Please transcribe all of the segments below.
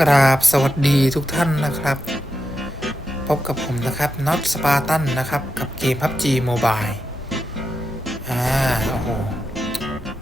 กราบสวัสดีทุกท่านนะครับ พบกับผมนะครับน็อตสปาร์ตันนะครับ กับเกม PUBG Mobile อ่า โอ้โห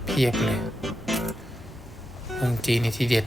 เพียบเลยเมืองจีนนี่ทีเด็ด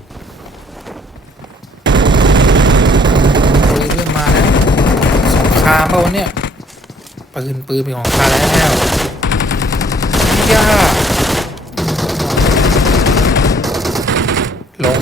เฮ้ยเริ่มมาแล้วสงครามเปล่าวะเนี่ยปืนปืนเป็นของข้าแล้วย่าง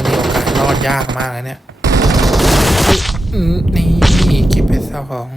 มีโอกาสรอด ยากมากเลยเนี่ยอุ๊ยอืมนี่เก็บไปสอง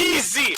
Easy!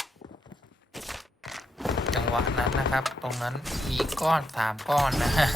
จังหวะนั้นนะครับ ตรงนั้นมีก้อนสามก้อนนะฮะ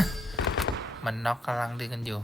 มันน็อกกำลังดึงกันอยู่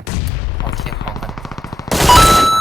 ขอเคลียร์ของกันไป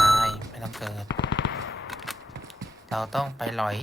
ไม่ต้องเกิด เราต้องไปหลอย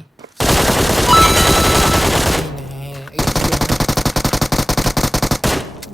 นี่แน่เอ้ย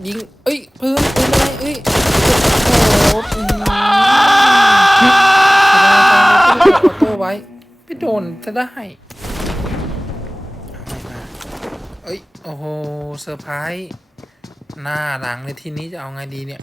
ยิง เอ้ยปืนปืนอะไรเอ้ยโอ้โหอืมไม่ได้ไม่ได้ออโตไว้ไปโดนจะได้เอ้ยโอ้โหเซอร์ไพรส์หน้าหลังเลยทีนี้จะเอาไงดีเนี่ย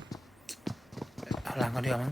เอาหลังก่อนเดียวามั้ง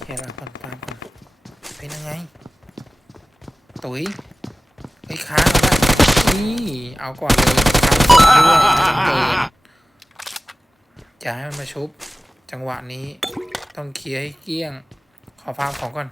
เคลียร์หลังก่อนตามก่อนเป็นยังไง ตุ๋ยไอ้ยค้างแล้ว นี่เอาก่อนเลยค้างสดด้วยไม่ต้องเกินจะให้มันมาชุบ จังหวะนี้ต้องเคลียร์ให้เกลี้ยง ขอฟาร์มของก่อน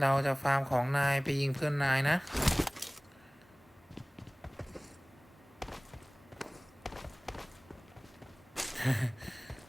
เราจะฟาร์มของนายไปยิงเพื่อนนายนะ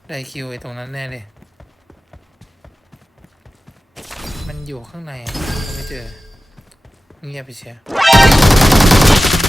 ได้คิวไอ้ตรงนั้นแน่เลย มันอยู่ข้างในไม่เจอ เงียบไปเชีย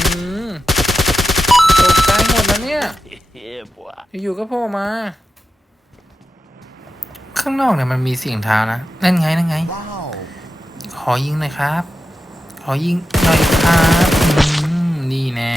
อืมตกใจหมดแล้วเนี่ย Yeah, boy. อยู่ๆก็โผล่มา ข้างนอกเนี่ยมันมีเสียงเท้านะ นั่นไง นั่นไง Wow. ขอยิงหน่อยครับ ขอยิงหน่อยครับอืมนี่แน่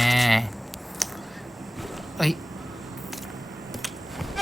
เอ้ย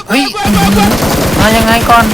เฮ้ยอื้อหือมายังไงก่อน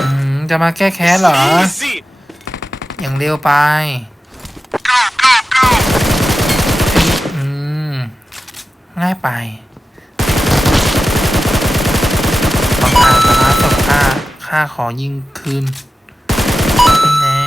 อืมจะมาแก้แค้นเหรอ Easy! อย่างเร็วไปอืม ง่าย ไปบังอาจสามารถตบข้าข้าขอยิงคืนนี่แน่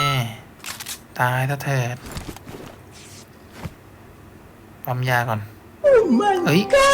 ตายซะเถิดปั๊มยาก่อนเฮ้ยอื้อ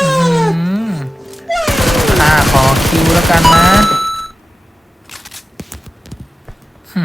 หือข้าขอคิวแล้วกันนะหึ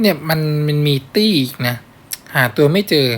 เนี่ยมันมันมีตี้อีกนะ หาตัวไม่เจอ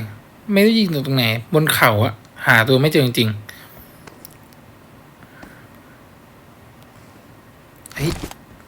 ไม่รู้ยิงตรงไหน บนเขาอะหาตัวไม่เจอจริงๆเฮ้ย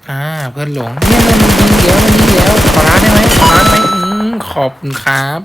อ่าเพื่อนหลงเนี่ยมันยิงเดี๋ยวมันยิงเดี๋ยวขอร้านได้ไหมขอร้านไหมอืมขอบคุณครับ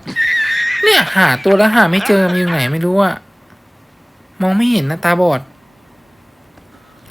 เนี่ยหาตัวแล้วหาไม่เจอมันอยู่ไหนไม่รู้อะมองไม่เห็นนะตาบอด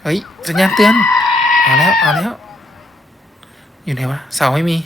เฮ้ยสัญญาณเตือนเอาแล้วเอาแล้วอยู่ไหนวะเสาไม่มี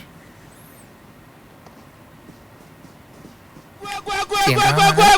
เสียงเท้ามาแล้ว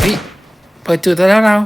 เฮ้ยเปิดจุดแล้วเรา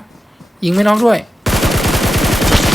ยิงไม่น็อกด้วย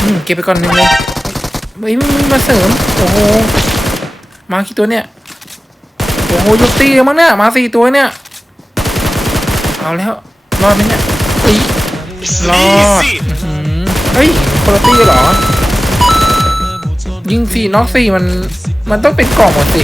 อืมเก็บไปก่อนหนึ่งเลยเฮ้ยมันมาเสริม โอ้โห มากี่ตัวเนี่ย โอ้โหยุตีแล้วมั้งเนี่ย มาสี่ตัวเนี่ย เอาแล้ว รอดไหมเนี่ยเฮ้ยรอด Easy! อื้อหือเฮ้ยคนละตีเหรอ ยิงสี่น็อกสี่มัน มันต้องเป็นกล่องหมดสิ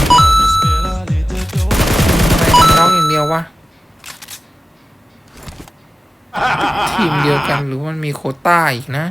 ทีมเดียวกันหรือมันมีโคต้าอีกนะ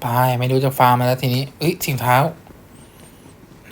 ไปไม่รู้จะฟาร์มมาแล้วทีนี้เอ้ยสิงเท้า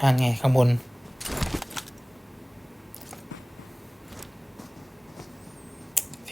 นั่นไงข้างบน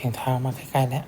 สียงเท้ามาใกล้ๆแล้ว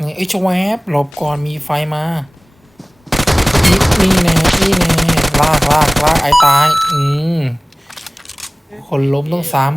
นี่เอ้ชวแวบหลบก่อนมีไฟมา นี่นี่แน่นี่แน่ ลากลากลากไอ้ตาย อืม คนล้มต้องซ้ำ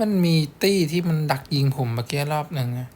มันมีตี้ที่มันดักยิงผมเมื่อกี้รอบหนึ่งอะ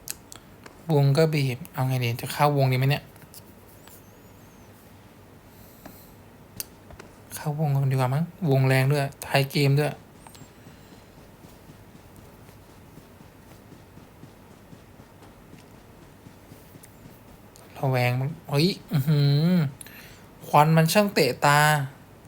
วงก็บีบ เอาไงดีจะเข้าวงดีไหมเนี่ย เข้าวงกันดีกว่ามั้ง วงแรงด้วยท้ายเกมด้วย ระแวงมันเฮ้ยอือหือควันมันช่างเตะตา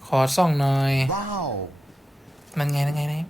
ขอส่องหน่อยมันไงมันไงนะ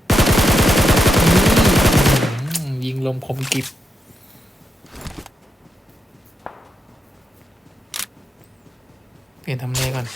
ยิงลมคมกิบเปลี่ยนทำเลก่อน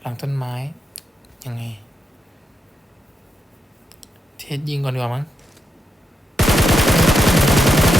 หลังต้นไม้ ยังไง เทสยิงก่อนดีกว่ามั้ง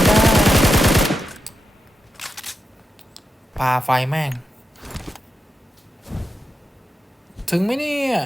ได้ ปาไฟแม่ง ถึงไหมเนี่ย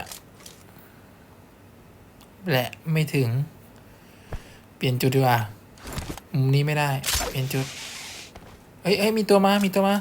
แหละไม่ถึง เปลี่ยนจุดดีกว่า มุมนี้ไม่ได้ เปลี่ยนจุด เอ้ยเอ้ยมีตัวมา มีตัวมา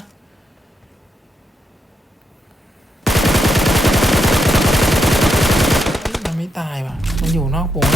มันไม่ตายว่ะ มันอยู่นอกวง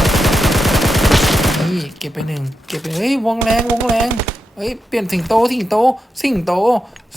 นี่เก็บไปหนึ่ง เก็บไป เฮ้ย วงแรง วงแรง เฮ้ยเปลี่ยนสิงโตสิงโตสิงโต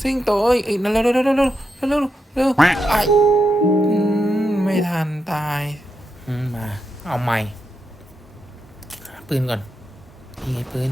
สิงโตเอ้ยเอ้ยเร็วเร็วเร็วเร็วเร็วเร็วเร็วไอ้อืมไม่ทันตายอืมมาเอาใหม่หาปืนก่อนนี่ไงปืน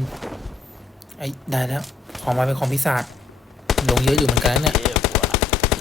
ไอ้ยได้แล้วของมาเป็นของพิศาจลงเยอะอยู่เหมือนกันนะเนี่ย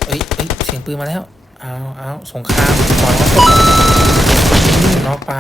เอ้ยเอ้ยเสียงปืนมาแล้วเอาเอาสงครามก่อนแล้วก็นี่น็อกไป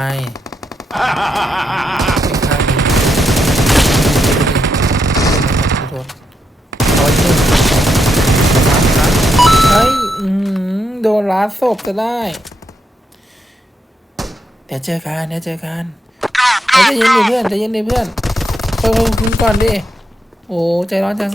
สงครามนี้โดนร้อยหนึ่งล้านล้านเฮ้ยอืมโดนล้านศพจะได้ เดี๋ยวเจอกันเดี๋ยวเจอกันเฮ้ยใจเย็นดิเพื่อนใจเย็นดิเพื่อนเพิ่มคุณก่อนดิ โอ้ใจร้อนจัง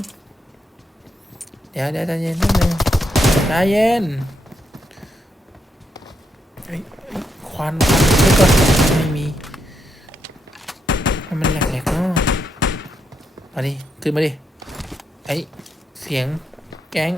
เดี๋ยวเดี๋ยวใจเย็นนิดนึงใจเย็นเอ้ยเอ้ยควันไม่ก่อนไม่มีมันมันแหลกๆเนาะมาดิขึ้นมาดิไอเสียงแก๊ง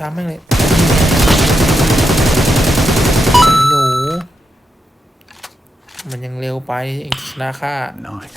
ซ้ำแม่งเลยหนู มันยังเร็วไปเองชนะค่า Nice.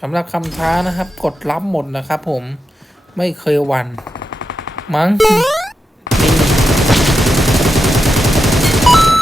สำหรับคำท้านะครับ กดรับหมดนะครับผมไม่เคยหวัน มั้งนี่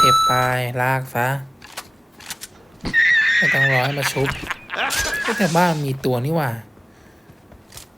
เก็บไปลากซะไม่ต้องรอให้มาชุบเฮ้ยแต่บ้านมีตัวนี่หว่า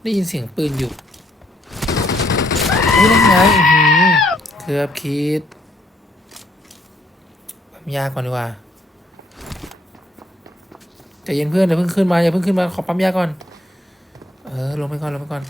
ได้ยินเสียงปืนอยู่นี่นั่นไงเกือบคิดความยากก่อนดีกว่าใจเย็นเพื่อนอย่าเพิ่งขึ้นมาอย่าเพิ่งขึ้นมาขอปั๊มยาก่อน เออลงไปก่อนลงไปก่อน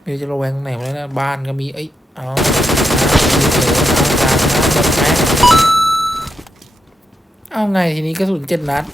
ไม่รู้จะระแวงตรงไหนวะเนี่ยนะบ้านก็มีเอ้ยเอาเอาเอาไงทีนี้กระสุนเจ็ดนัด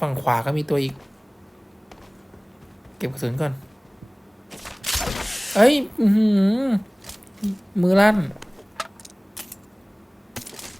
ฝั่งขวาก็มีตัวอีก เก็บกระสุนก่อน เอ้ยมือลั่น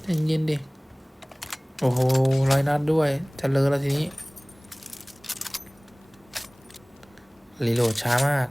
ใจเย็นดิโอ้โหร้อยนัดด้วย จะเลอแล้วทีนี้รีโหลดช้ามาก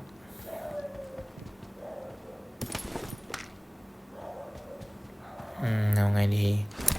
อืม เอาไงดี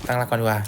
ตั้งหลักก่อนดีกว่า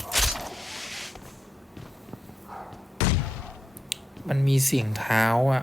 มันมีเสียงเท้าอะ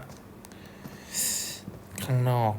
ข้างนอก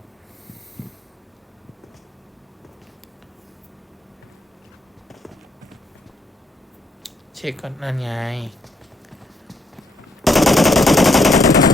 เช็คก่อนนั่นไง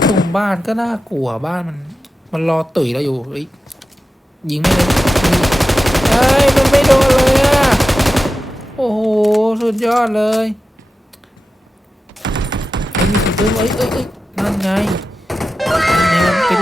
ตรงบ้านก็น่ากลัวบ้านมัน มันรอตุ๋ยเราอยู่เฮ้ยยิงไม่เลยเฮ้ยมันไม่โดนเลยอะโอ้โห สุดยอดเลยเฮ้มีสีปืนเอ้ยเอ้ยเอ้ย นั่นไงนั่นไงมันเป็น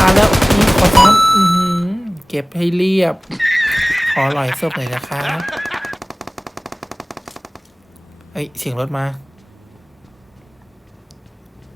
อาแล้วนี่ขอซ้ำอือหือเก็บให้เรียบ ขอลอยศพหน่อยนะครับเฮ้ยเสียงรถมา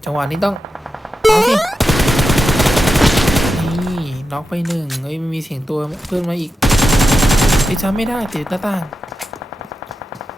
จังหวะนี้ต้องเอาสินี่น็อกไปหนึ่งเฮ้ยมันมีเสียงตัวเพื่อนมาอีกติดจำไม่ได้ติดหน้าต่าง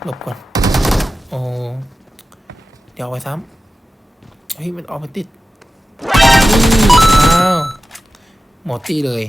หลบก่อน โอ้เดี๋ยวไปซ้ำ เฮ้ยมันออกมาติดนี่อ้าวหมดตีเลย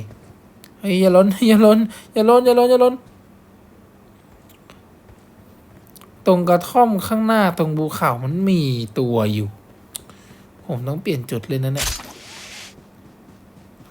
เฮ้ยอย่าล้นอย่าล้นอย่าล้นอย่าล้นอย่าล้น ตรงกระท่อมข้างหน้าตรงภูเขามันมีตัวอยู่ ผมต้องเปลี่ยนจุดเลยนะเนี่ย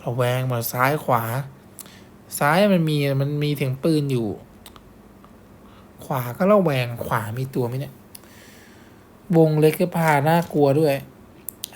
ระแวงมาซ้ายขวา ซ้ายมันมีมันมีเสียงปืนอยู่ ขวาก็ระแวงขวามีตัวไหมเนี่ย วงเล็กก็พาน่ากลัวด้วย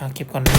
เอาเก็บก่อนนะ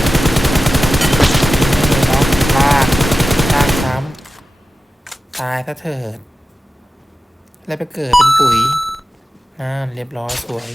เนาะลากลากซ้ำตายถ้าเถิด แล้วไปเกิดเป็นปุ๋ยน่าเรียบร้อยสวย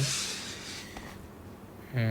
อื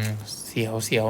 ม เสียวเสียว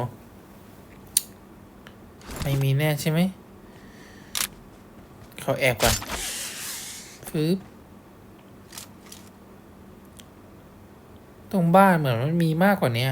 ไม่มีแน่ใช่ไหม เขาแอบก่อนฟืบตรงบ้านเหมือนมันมีมากกว่านี้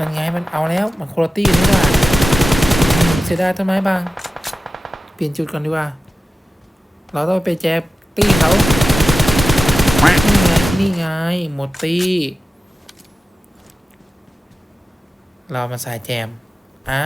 มันไงมันเอาแล้วมันคุณตี้นี่ว่าเสียดายต้นไม้บาง เปลี่ยนจุดก่อนดีกว่า เราต้องไปแจบตี้เขานี่ไงนี่ไงหมดตี้เรามาสายแจมอะ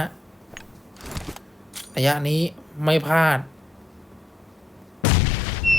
ระยะนี้ไม่พลาด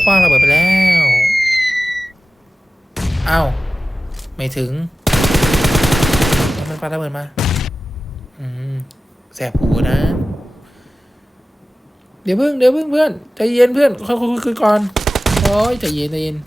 คว้างระเบิดไปแล้ว อ้าว ไม่ถึง มันปาระเบิดมาอืมแสบหูนะ เดี๋ยวเพิ่งเดี๋ยวเพิ่งเพื่อนใจเย็นเพื่อนค่อยๆคุยก่อนโอ้ยใจเย็นใจเย็น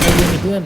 ใจเย็นดิเพื่อน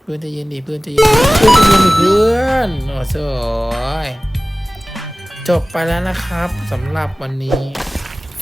เพื่อนใจเย็นดิเพื่อนใจเย็นเพื่อนใจเย็นดิเพื่อนโอ้โหจบไปแล้วนะครับสำหรับวันนี้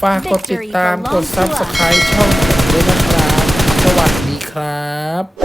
ฝากกดติดตามกด subscribe ช่องผมด้วยนะครับ สวัสดีครับ